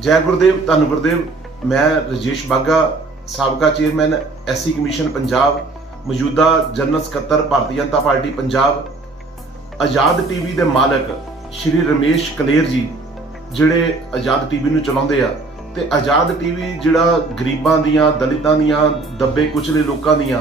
ਜੈ ਗੁਰਦੇਵ, ਧੰਨ ਗੁਰਦੇਵ, ਮੈਂ ਰਜੇਸ਼ ਬਾਗਾ, ਸਾਬਕਾ ਚੇਅਰਮੈਨ, ਐਸਸੀ ਕਮਿਸ਼ਨ ਪੰਜਾਬ, ਮੌਜੂਦਾ ਜਨਰਲ ਸਕੱਤਰ ਭਾਰਤੀ ਜਨਤਾ ਪਾਰਟੀ ਪੰਜਾਬ, ਆਜ਼ਾਦ ਟੀਵੀ ਦੇ ਮਾਲਕ ਸ਼੍ਰੀ ਰਮੇਸ਼ ਕਲੇਰ ਜੀ, ਜਿਹੜੇ ਆਜ਼ਾਦ ਟੀਵੀ ਨੂੰ ਚਲਾਉਂਦੇ ਆ। ਤੇ ਆਜ਼ਾਦ ਟੀਵੀ ਜਿਹੜਾ ਗਰੀਬਾਂ ਦੀਆਂ, ਦਲਿਤਾਂ ਦੀਆਂ, ਦੱਬੇ ਕੁਚਲੇ ਲੋਕਾਂ ਦੀਆਂ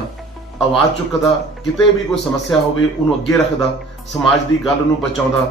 ਆਵਾਜ਼ ਚੁੱਕਦਾ, ਕਿਤੇ ਵੀ ਕੋਈ ਸਮੱਸਿਆ ਹੋਵੇ, ਉਹਨੂੰ ਅੱਗੇ ਰੱਖਦਾ, ਸਮਾਜ ਦੀ ਗੱਲ ਨੂੰ ਬਚਾਉਂਦਾ,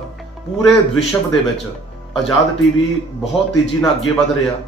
ਪੂਰੇ ਵਿਸ਼ਵ ਦੇ ਵਿੱਚ ਆਜ਼ਾਦ ਟੀਵੀ ਬਹੁਤ ਤੇਜ਼ੀ ਨਾਲ ਅੱਗੇ ਵਧ ਰਿਹਾ।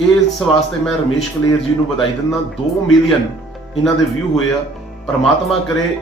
ਇਸ ਵਾਸਤੇ ਮੈਂ ਰਮੇਸ਼ ਕਲੇਰ ਜੀ ਨੂੰ ਵਧਾਈ ਦਿੰਦਾ 2 ਮਿਲੀਅਨ ਇਹਨਾਂ ਦੇ ਵਿਊ ਹੋਏ ਆ। ਪਰਮਾਤਮਾ ਕਰੇ,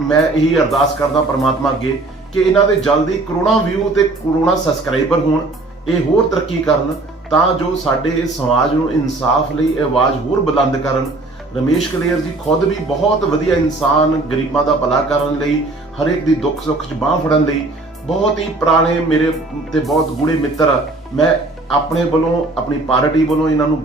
ਮੈਂ ਇਹੀ ਅਰਦਾਸ ਕਰਦਾ ਪ੍ਰਮਾਤਮਾ ਅੱਗੇ ਕਿ ਇਹਨਾਂ ਦੇ ਜਲਦੀ ਕਰੋੜਾਂ ਵਿਊ ਤੇ ਕਰੋੜਾਂ ਸਬਸਕ੍ਰਾਈਬਰ ਹੋਣ। ਇਹ ਹੋਰ ਤਰੱਕੀ ਕਰਨ ਤਾਂ ਜੋ ਸਾਡੇ ਇਸ ਸਮਾਜ ਨੂੰ ਇਨਸਾਫ ਲਈ ਆਵਾਜ਼ ਹੋਰ ਬੁਲੰਦ ਕਰਨ। ਰਮੇਸ਼ ਕਲੇਰ ਜੀ ਖੁਦ ਵੀ ਬਹੁਤ ਵਧੀਆ ਇਨਸਾਨ, ਗਰੀਬਾਂ ਦਾ ਭਲਾ ਕਰਨ ਲਈ, ਹਰੇਕ ਦੀ ਦੁੱਖ ਸੁੱਖ 'ਚ ਬਾਹ ਫੜਨ ਲਈ ਬਹੁਤ ਹੀ ਪੁਰਾਣੇ ਮੇਰੇ ਤੇ ਬਹੁਤ ਗੂੜੇ ਮਿੱਤਰ ਆ। ਮੈਂ ਆਪਣੇ ਵੱਲੋਂ, ਆਪਣੀ ਪਾਰਟੀ ਵੱਲੋਂ ਇਹਨਾਂ ਨੂੰ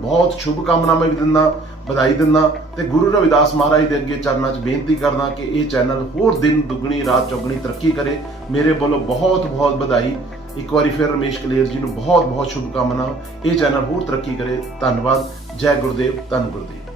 ਬਹੁਤ ਸ਼ੁਭ ਕਾਮਨਾਵਾਂ ਵੀ ਦਿੰਦਾ, ਵਧਾਈ ਦਿੰਦਾ ਤੇ ਗੁਰੂ ਰਵਿਦਾਸ ਮਹਾਰਾਜ ਦੇ ਅੱਗੇ ਚਰਨਾਂ 'ਚ ਬੇਨਤੀ ਕਰਦਾ ਕਿ ਇਹ ਚੈਨਲ ਹੋਰ ਦਿਨ, ਦੁੱਗਣੀ, ਰਾਤ, ਚੌਗਣੀ ਤਰੱਕੀ ਕਰੇ। ਮੇਰੇ ਵੱਲੋਂ ਬਹੁਤ ਬਹੁਤ ਵਧਾਈ। ਇੱਕ ਵਾਰੀ ਫਿਰ ਰਮੇਸ਼ ਕਲੇਰ ਜੀ ਨੂੰ ਬਹੁਤ ਬਹੁਤ ਸ਼ੁਭ ਕਾਮਨਾ। ਇਹ ਚੈਨਲ ਹੋਰ ਤਰੱਕੀ ਕਰੇ। ਧੰਨਵਾਦ। ਜੈ ਗੁਰਦੇਵ। ਧੰਨ ਗੁਰਦੇਵ।